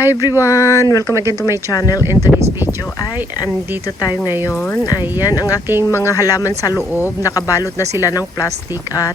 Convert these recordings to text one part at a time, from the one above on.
Hi everyone! Welcome again to my channel. In today's video ay andito tayo ngayon. Ayan ang aking mga halaman sa loob. Nakabalot na sila ng plastic at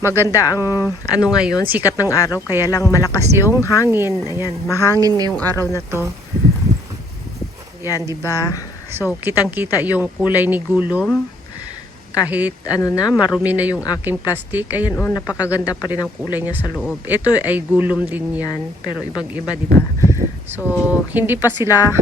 maganda ang ano ngayon, sikat ng araw kaya lang malakas yung hangin. Ayan, mahangin ngayong araw na to. Ayan, ba? So kitang-kita yung kulay ni gulom. Kahit ano na, marumi na yung aking plastic. Ayan oh, napakaganda pa rin ang kulay niya sa loob. Ito ay gulom din yan, pero ibang-iba, 'di ba? So, hindi pa sila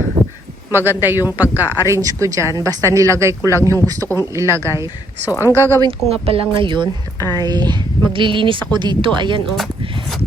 maganda yung pagka-arrange ko dyan. Basta nilagay ko lang yung gusto kong ilagay. So, ang gagawin ko nga pala ngayon ay maglilinis ako dito. Ayan oh,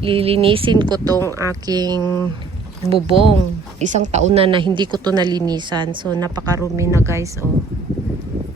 lilinisin ko tong aking bubong. Isang taon na na hindi ko to nalinisan. So, napakarumi na guys oh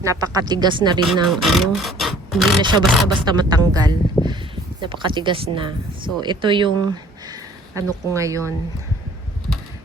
napakatigas na rin ng ano, hindi na siya basta-basta matanggal. Napakatigas na. So, ito yung ano ko ngayon,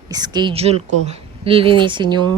schedule ko. Lilinisin yung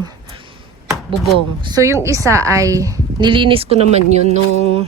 bubong. So, yung isa ay nilinis ko naman yun nung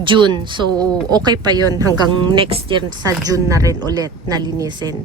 June. So, okay pa yon hanggang next year sa June na rin ulit nalinisin.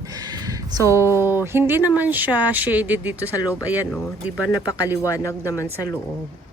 So, hindi naman siya shaded dito sa loob. Ayan oh, 'di ba napakaliwanag naman sa loob.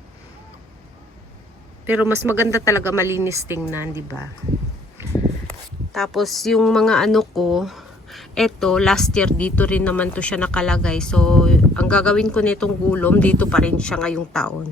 Pero mas maganda talaga malinis tingnan, 'di ba? Tapos yung mga ano ko, eto last year dito rin naman to siya nakalagay. So ang gagawin ko nitong gulom dito pa rin siya ngayong taon.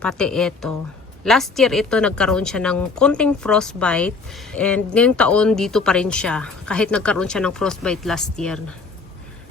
Pati eto. Last year ito nagkaroon siya ng konting frostbite and ngayong taon dito pa rin siya kahit nagkaroon siya ng frostbite last year.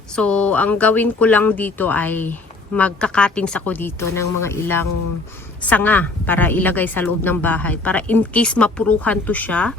So ang gawin ko lang dito ay magkakatings ako dito ng mga ilang sanga para ilagay sa loob ng bahay. Para in case mapuruhan to siya,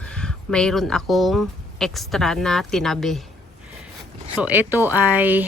mayroon akong extra na tinabi. So, ito ay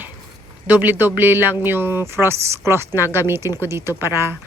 doble-doble lang yung frost cloth na gamitin ko dito para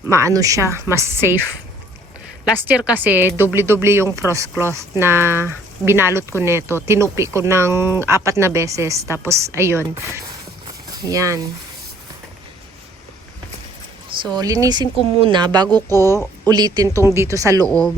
maano siya, mas safe. Last year kasi, doble-doble yung frost cloth na binalot ko nito. Tinupi ko ng apat na beses. Tapos, ayun. Yan. So, linisin ko muna bago ko ulitin tong dito sa loob.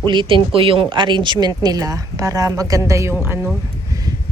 Ulitin ko yung arrangement nila para maganda yung ano,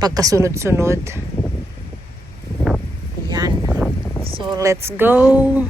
pagkasunod-sunod. Yan. So, let's go.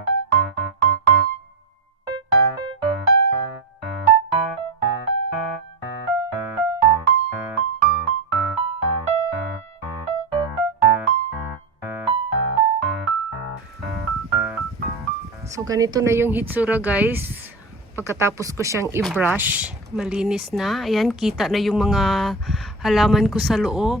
So, ganito na yung hitsura guys. Pagkatapos ko siyang i-brush, malinis na. Ayan, kita na yung mga halaman ko sa loob.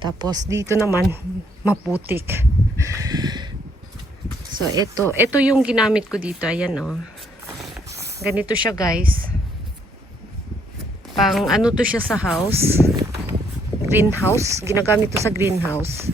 Tapos, dito naman, maputik. So, ito. Ito yung ginamit ko dito. Ayan, oh. Ganito siya, guys. Pang, ano to siya sa house. Greenhouse. Ginagamit to sa greenhouse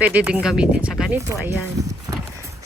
pwede din gamitin sa ganito. Ayan.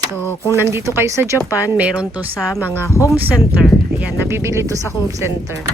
So, kung nandito kayo sa Japan, meron to sa mga home center. Ayan, nabibili to sa home center.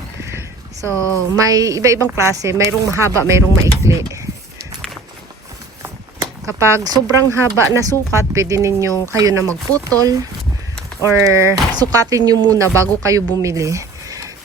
So, may iba-ibang klase. Mayroong mahaba, mayroong maikli. Kapag sobrang haba na sukat, pwede ninyong kayo na magputol or sukatin nyo muna bago kayo bumili.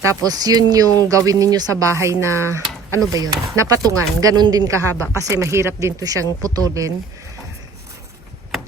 Tapos, yun yung gawin ninyo sa bahay na ano ba yun? Napatungan. Ganun din kahaba kasi mahirap din to siyang putulin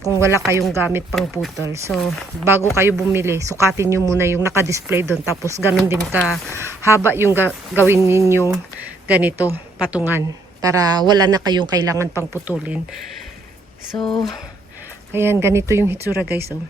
kung wala kayong gamit pang putol. So, bago kayo bumili, sukatin nyo muna yung naka-display doon. Tapos, ganun din kahaba yung ga gawin ninyong ganito, patungan. Para wala na kayong kailangan pang putulin. So, ayan, ganito yung hitsura guys. Oh.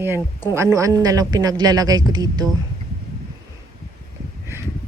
Ayan, kung ano-ano na lang pinaglalagay ko dito.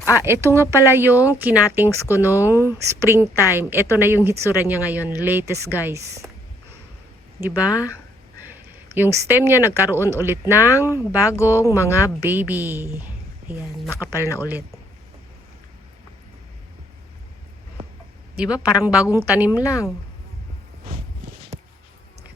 Ah, ito nga pala yung kinatings ko nung springtime. Ito na yung hitsura niya ngayon. Latest guys. 'Di ba? Yung stem niya nagkaroon ulit ng bagong mga baby. Ayan, makapal na ulit. 'Di ba? Parang bagong tanim lang.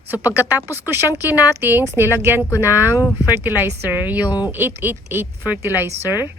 So pagkatapos ko siyang kinatings, nilagyan ko ng fertilizer, yung 888 fertilizer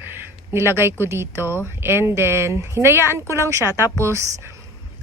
nilagay ko dito. And then, hinayaan ko lang siya. Tapos,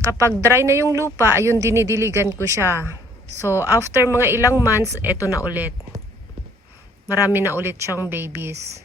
kapag dry na yung lupa, ayun dinidiligan ko siya. So, after mga ilang months, eto na ulit. Marami na ulit siyang babies.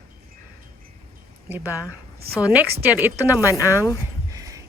'Di ba? So, next year, ito naman ang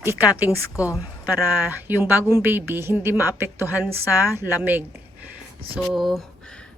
i-cuttings ko para yung bagong baby hindi maapektuhan sa lamig. So,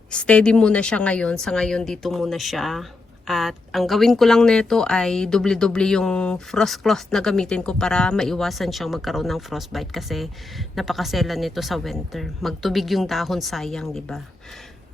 steady muna siya ngayon. Sa ngayon, dito muna siya. At ang gawin ko lang nito ay doble-doble yung frost cloth na gamitin ko para maiwasan siyang magkaroon ng frostbite kasi napakasela nito sa winter. Magtubig yung dahon sayang, 'di ba?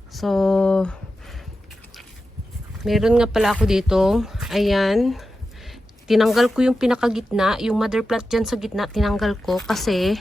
So Meron nga pala ako dito. Ayan. Tinanggal ko yung pinakagitna, yung mother plant dyan sa gitna, tinanggal ko kasi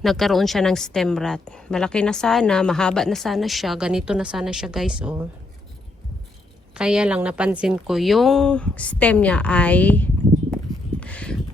nagkaroon siya ng stem rot. Malaki na sana, mahaba na sana siya, ganito na sana siya guys, oh. Kaya lang napansin ko yung stem niya ay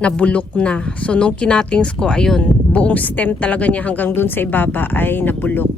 nabulok na. So nung kinatings ko, ayun, buong stem talaga niya hanggang dun sa ibaba ay nabulok.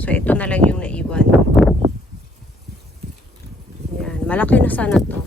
So ito na lang yung naiwan. Yan, malaki na sana to.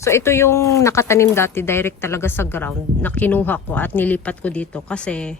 So ito yung nakatanim dati direct talaga sa ground na kinuha ko at nilipat ko dito kasi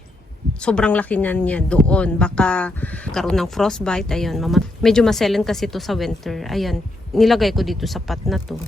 sobrang laki niyan niya doon. Baka karoon ng frostbite. Ayun, mama. Medyo maselan kasi to sa winter. Ayan, nilagay ko dito sa pot na to.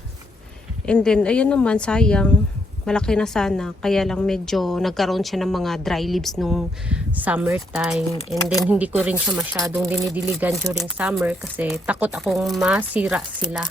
And then, ayun naman, sayang. Malaki na sana. Kaya lang medyo nagkaroon siya ng mga dry leaves nung summertime. And then, hindi ko rin siya masyadong dinidiligan during summer kasi takot akong masira sila.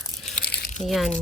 Ayan.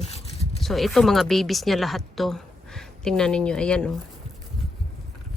So, ito mga babies niya lahat to. Tingnan ninyo. Ayan, oh.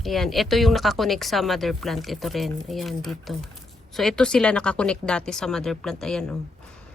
Ayan. Ito yung nakakonect sa mother plant. Ito rin. Ayan, dito. So, ito sila nakakonect dati sa mother plant. Ayan, oh.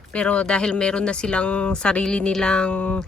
Pero dahil meron na silang sarili nilang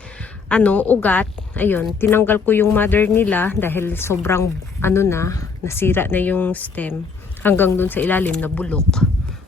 ano, ugat, ayun, tinanggal ko yung mother nila dahil sobrang ano na, nasira na yung stem hanggang dun sa ilalim na bulok.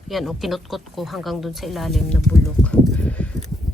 Yan, o, kinutkot ko hanggang dun sa ilalim na bulok.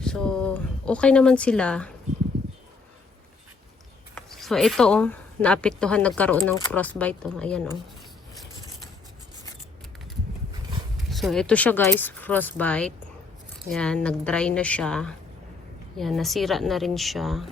So, okay naman sila. So, ito, oh, naapektuhan, nagkaroon ng frostbite, oh. Ayan, oh. So, ito siya, guys, frostbite. Yan, nag-dry na siya. Yan, nasira na rin siya.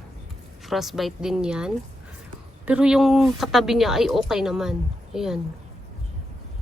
Frostbite din yan. Pero yung katabi niya ay okay naman. Ayan.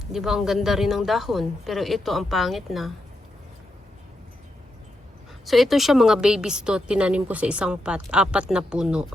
Di ba, ang ganda rin ng dahon. Pero ito, ang pangit na. So, ito siya mga babies to. Tinanim ko sa isang pot. Apat na puno.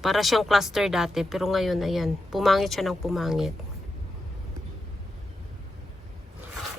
Para siyang cluster dati. Pero ngayon, ayan. Pumangit siya ng pumangit.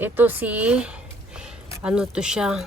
Ito si... Ano to siya?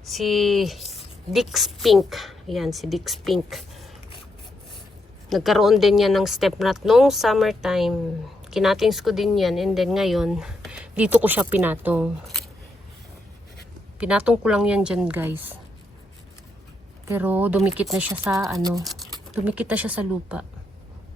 Si Dix Pink. Ayan, si Dix Pink. Nagkaroon din yan ng step knot nung summertime. Kinatings ko din yan. And then ngayon, dito ko siya pinatong. Pinatong ko lang yan dyan, guys. Pero dumikit na siya sa ano, dumikit na siya sa lupa.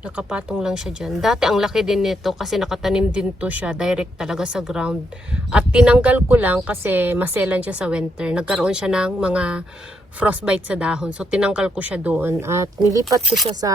Nakapatong lang siya dyan. Dati ang laki din nito kasi nakatanim din to siya direct talaga sa ground. At tinanggal ko lang kasi maselan siya sa winter. Nagkaroon siya ng mga frostbite sa dahon. So tinanggal ko siya doon at nilipat ko siya sa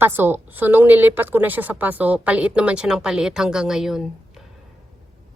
paso. So nung nilipat ko na siya sa paso, paliit naman siya ng paliit hanggang ngayon.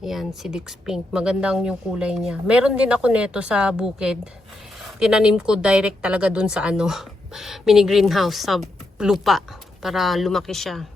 Yan, si Dix Pink. Magandang yung kulay niya. Meron din ako neto sa bukid. Tinanim ko direct talaga dun sa ano, mini greenhouse sa lupa para lumaki siya.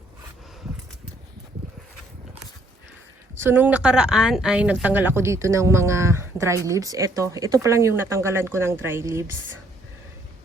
So, nung nakaraan ay nagtanggal ako dito ng mga dry leaves. Ito, ito pa lang yung natanggalan ko ng dry leaves.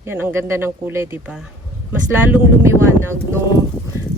Yan, ang ganda ng kulay, di ba? Mas lalong lumiwanag nung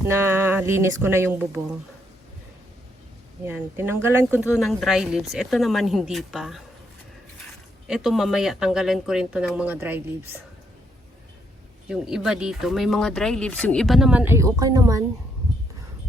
nalinis ko na yung bubong. Yan, tinanggalan ko to ng dry leaves. Ito naman hindi pa. Ito mamaya tanggalan ko rin to ng mga dry leaves. Yung iba dito, may mga dry leaves. Yung iba naman ay okay naman.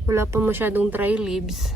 Wala pa masyadong dry leaves.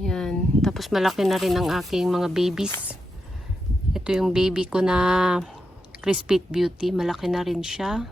Yan. Tapos malaki na rin ang aking mga babies. Ito yung baby ko na Crispit Beauty. Malaki na rin siya.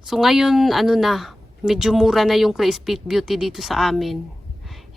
So ngayon, ano na, medyo mura na yung Crispit Beauty dito sa amin.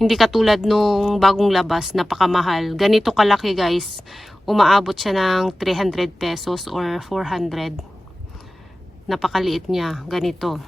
Hindi katulad nung bagong labas, napakamahal. Ganito kalaki guys, umaabot siya ng 300 pesos or 400. Napakaliit niya, ganito.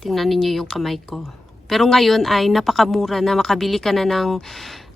Tingnan ninyo yung kamay ko. Pero ngayon ay napakamura na makabili ka na ng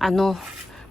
ano,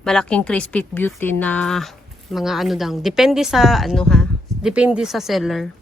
malaking Crispy Beauty na Mga ano dang, depende sa ano ha, depende sa seller.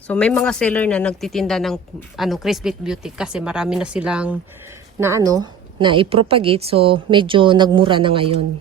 So may mga seller na nagtitinda ng ano Chris Bit Beauty kasi marami na silang na ano, na i-propagate so medyo nagmura na ngayon.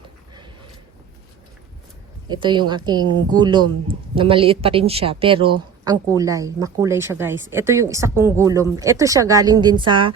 Ito yung aking gulom na maliit pa rin siya pero ang kulay, makulay siya guys. Ito yung isa kong gulom. Ito siya galing din sa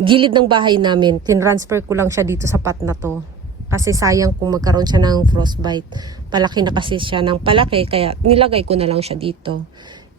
gilid ng bahay namin. Tinransfer ko lang siya dito sa pot na to. Kasi sayang kung magkaroon siya ng frostbite. Palaki na kasi siya ng palaki kaya nilagay ko na lang siya dito.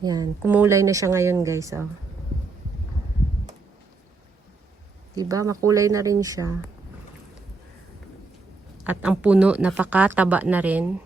Yan, kumulay na siya ngayon guys. Oh. Diba? Makulay na rin siya. At ang puno, napakataba na rin.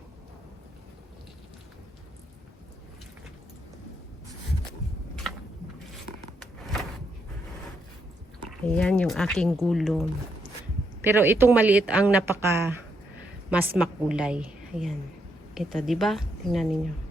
Ayan yung aking gulong. Pero itong maliit ang napaka mas makulay. Ayan. Ito, di ba? Tingnan niyo.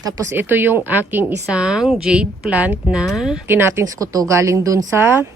Tapos ito yung aking isang jade plant na kinatings ko to galing dun sa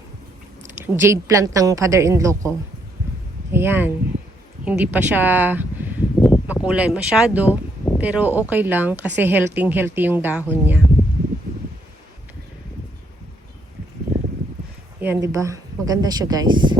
jade plant ng father-in-law ko. Ayan. Hindi pa siya makulay masyado. Pero okay lang kasi healthy healthy yung dahon niya. Yan, di ba? Maganda siya, guys.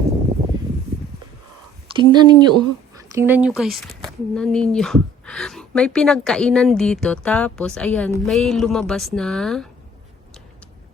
Tingnan ninyo, oh. Tingnan niyo, guys. Tingnan ninyo. May pinagkainan dito. Tapos, ayan, may lumabas na.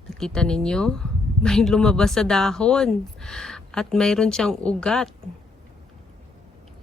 Nakita ninyo? May lumabas sa dahon. At mayroon siyang ugat.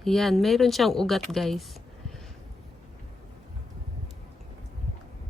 Ayan, mayroon siyang ugat, guys.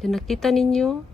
Yan, nakita ninyo?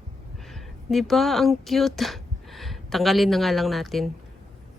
Di ba? Ang cute. Tanggalin na nga lang natin.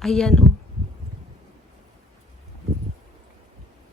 Ayan, oh.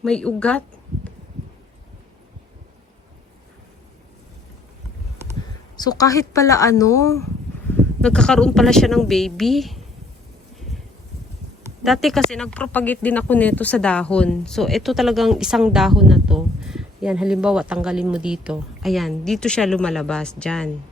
May ugat. So, kahit pala ano, nagkakaroon pala siya ng baby. Dati kasi nagpropagate din ako nito sa dahon. So, ito talagang isang dahon na to. Yan, halimbawa, tanggalin mo dito. Ayan, dito siya lumalabas, dyan.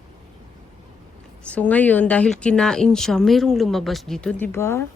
So, ngayon, dahil kinain siya, mayroong lumabas dito, di ba?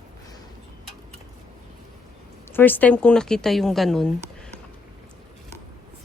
First time kong nakita yung ganun.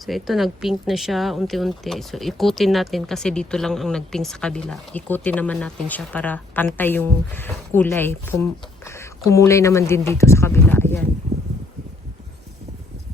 So, ito, nag-pink na siya, unti-unti. So, ikutin natin kasi dito lang ang nag-pink sa kabila. Ikutin naman natin siya para pantay yung kulay. Kum kumulay naman din dito sa kabila. Ayan.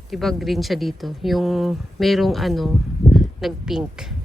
Diba green siya dito? Yung merong ano, nag-pink.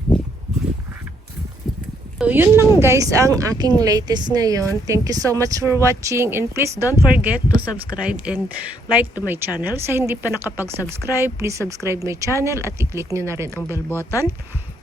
So, yun lang guys ang aking latest ngayon. Thank you so much for watching and please don't forget to subscribe and like to my channel. Sa hindi pa nakapag-subscribe, please subscribe my channel at i-click nyo na rin ang bell button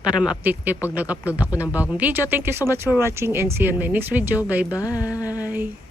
para ma-update kayo pag nag-upload ako ng bagong video. Thank you so much for watching and see you in my next video. Bye-bye!